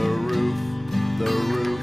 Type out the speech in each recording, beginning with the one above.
The roof, the roof,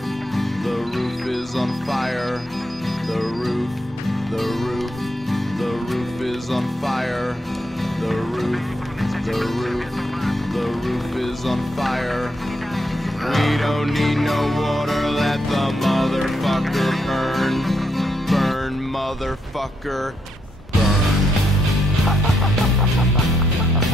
the roof is on fire. The roof, the roof, the roof is on fire. The roof, the roof, the roof is on fire. We don't need no water, let the motherfucker burn. Burn, motherfucker,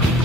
burn.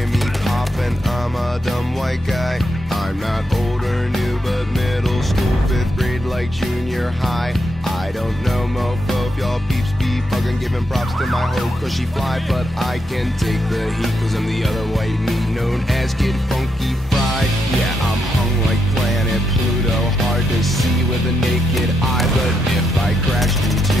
and I'm a dumb white guy. I'm not old or new, but middle school, fifth grade, like junior high. I don't know, mofo, if y'all peeps be fucking giving props to my whole she fly, but I can take the heat, cause I'm the other white meat known as Kid Funky Fried. Yeah, I'm hung like planet Pluto, hard to see with a naked eye, but if I crashed into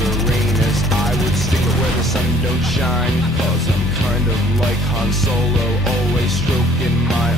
Uranus, I would stick it where the sun don't shine, cause I'm kind of like Han Solo,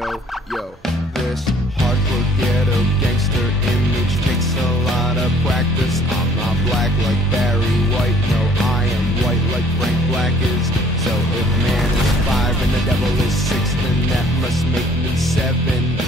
Yo, yo, this hardcore ghetto gangster image takes a lot of practice. I'm not black like Barry White, no, I am white like Frank Black is. So if man is five and the devil is six, then that must make me seven.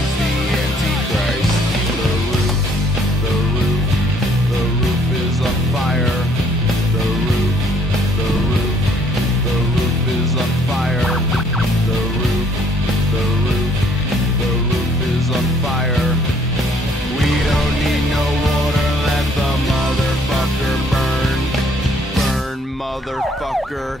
Motherfucker.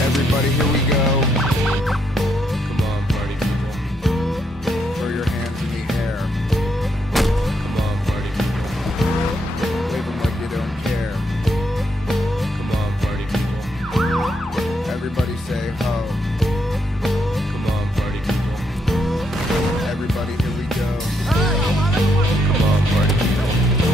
Everybody, here we go.